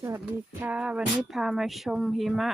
สวัสดีค่ะ วันนี้พามาชมหิมะ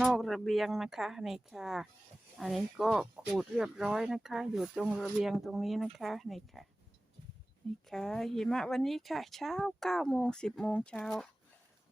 นอกระเบียงนะคะนี่ค่ะ อันนี้ก็ขูดเรียบร้อยนะคะ อยู่ตรงระเบียงตรงนี้นะคะนี่ค่ะนี่ค่ะหิมะวันนี้ค่ะ เช้าเก้าโมงสิบโมงเช้า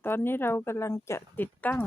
ตอนนี้เรากำลังจะติดตั้ง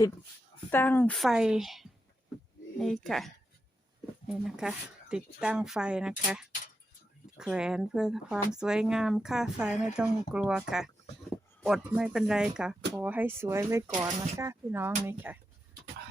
ติดตั้งไฟนี่ค่ะนี่นะคะ ติดตั้งไฟนะคะ แขวนเพื่อความสวยงามค่าไฟไม่ต้องกลัวค่ะ อดไม่เป็นไรค่ะ ขอให้สวยไว้ก่อนนะคะพี่น้องนี่ค่ะ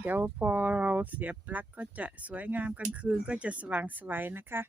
เดี๋ยวพอเราเสียบปลั๊กก็จะสวยงามกลางคืนก็จะสว่างไสวยนะคะ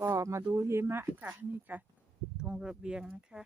ก็มาดูหิมะค่ะนี่ค่ะ ตรงระเบียงนะคะ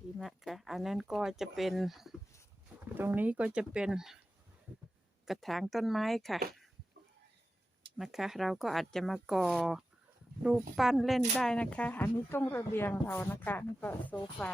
หิมะค่ะ อันนั้นก็จะเป็น ตรงนี้ก็จะเป็นกระถางต้นไม้ค่ะนะคะ เราก็อาจจะมาก่อ รูปปั้นเล่นได้นะคะ อันนี้ต้องระเบียงเรานะคะนี่ก็โซฟา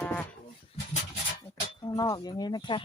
นี่ก็ข้างนอกอย่างนี้นะคะ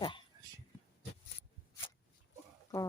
ค่ะก็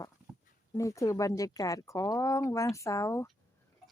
นี่คือบรรยากาศของวันเสาร์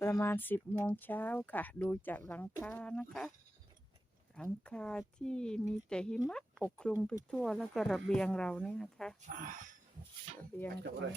ประมาณสิบโมงเช้าค่ะ ดูจากหลังคานะคะ หลังคาที่มีแต่หิมะปกคลุมไปทั่วแล้วก็ระเบียงเรานี่นะคะ ระเบียงตรงนี้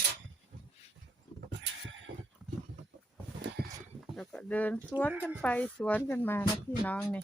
แล้วก็เดินสวนกันไปสวนกันมานะพี่น้องนี่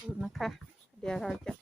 ดูนะคะ เดี๋ยวเราจะ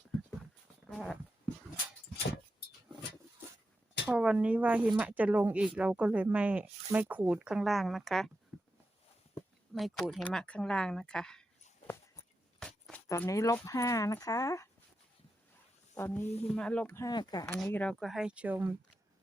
พอวันนี้ว่าหิมะจะลงอีกเราก็เลยไม่ไม่ขูดข้างล่างนะคะ ไม่ขูดหิมะข้างล่างนะคะ ตอนนี้ลบห้านะคะ ตอนนี้หิมะลบห้าค่ะอันนี้เราก็ให้ชม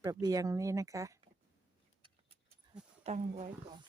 ระเบียงนี้นะคะ ตั้งไว้ก่อน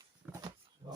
เร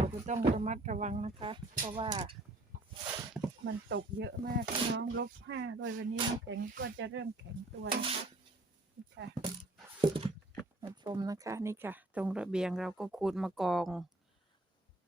าก็ต้องระมัดระวังนะคะ เพราะว่ามันตกเยอะมากพี่น้องลบห้าโดยวันนี้น้ำแข็งก็จะเริ่มแข็งตัวนะคะนี่ค่ะมาชมนะคะนี่ค่ะ ตรงระเบียงเราก็ขูดมากอง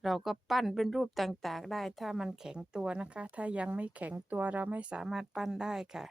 เราก็ปั้นเป็นรูปต่างๆได้ถ้ามันแข็งตัวนะคะ ถ้ายังไม่แข็งตัวเราไม่สามารถปั้นได้ค่ะ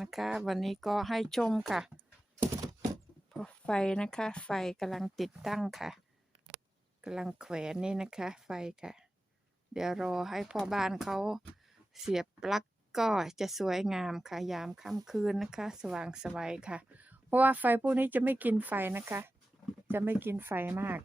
นะคะ วันนี้ก็ให้ชมค่ะพราะไฟนะคะ ไฟกำลังติดตั้งค่ะกำลังแขวนนี่นะคะ ไฟค่ะ เดี๋ยวรอให้พ่อบ้านเขาเสียบปลั๊กก็จะสวยงามค่ะ ยามค่ำคืนนะคะ สว่างไสวัยค่ะ เพราะว่าไฟพวกนี้จะไม่กินไฟนะคะ จะไม่กินไฟมาก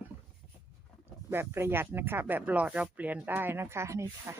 แบบประหยัดนะคะ แบบหลอดเราเปลี่ยนได้นะคะ นี่ค่ะ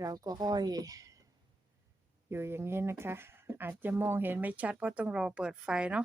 เราก็ห้อย อยู่อย่างนี้นะคะ อาจจะมองเห็นไม่ชัดเพราะต้องรอเปิดไฟเนาะ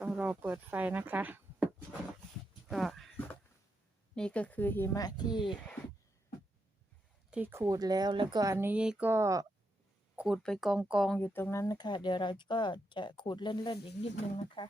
ต้องรอเปิดไฟนะคะ ก็นี่ก็คือหิมะที่ ที่ขูดแล้วแล้วก็อันนี้ก็ขูดไปกองกองอยู่ตรงนั้นนะคะ เดี๋ยวเราก็จะขูดเล่นๆอีกนิดนึงนะคะ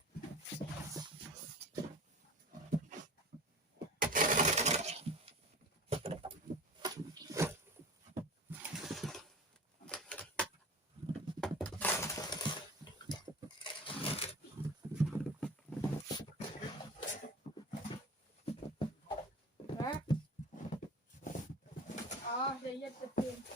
Ja, det är jättefint.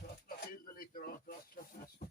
Trassla till det lite då. Trassla, trassla.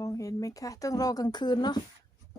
M องเห็นไหมคะ ต้องรอกลางคืนเนาะ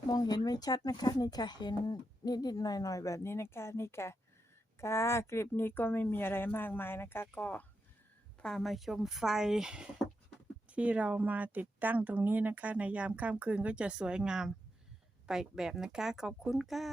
มองเห็นไม่ชัดนะคะ นี่ค่ะเห็นนิดๆหน่อยๆแบบนี้นะคะนี่ค่ะค่ะคลิปนี้ก็ไม่มีอะไรมากมายนะคะ ก็พามาชมไฟ ที่เรามาติดตั้งตรงนี้นะคะ ในยามค่ำคืนก็จะสวยงามไปอีกแบบนะคะ ขอบคุณค่ะ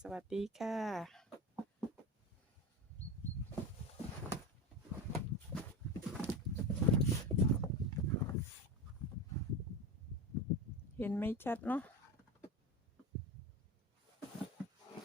สวัสดีค่ะ เห็นไม่ชัดเนาะ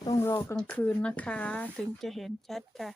ต้องรอกลางคืนนะคะ ถึงจะเห็นชัดค่ะ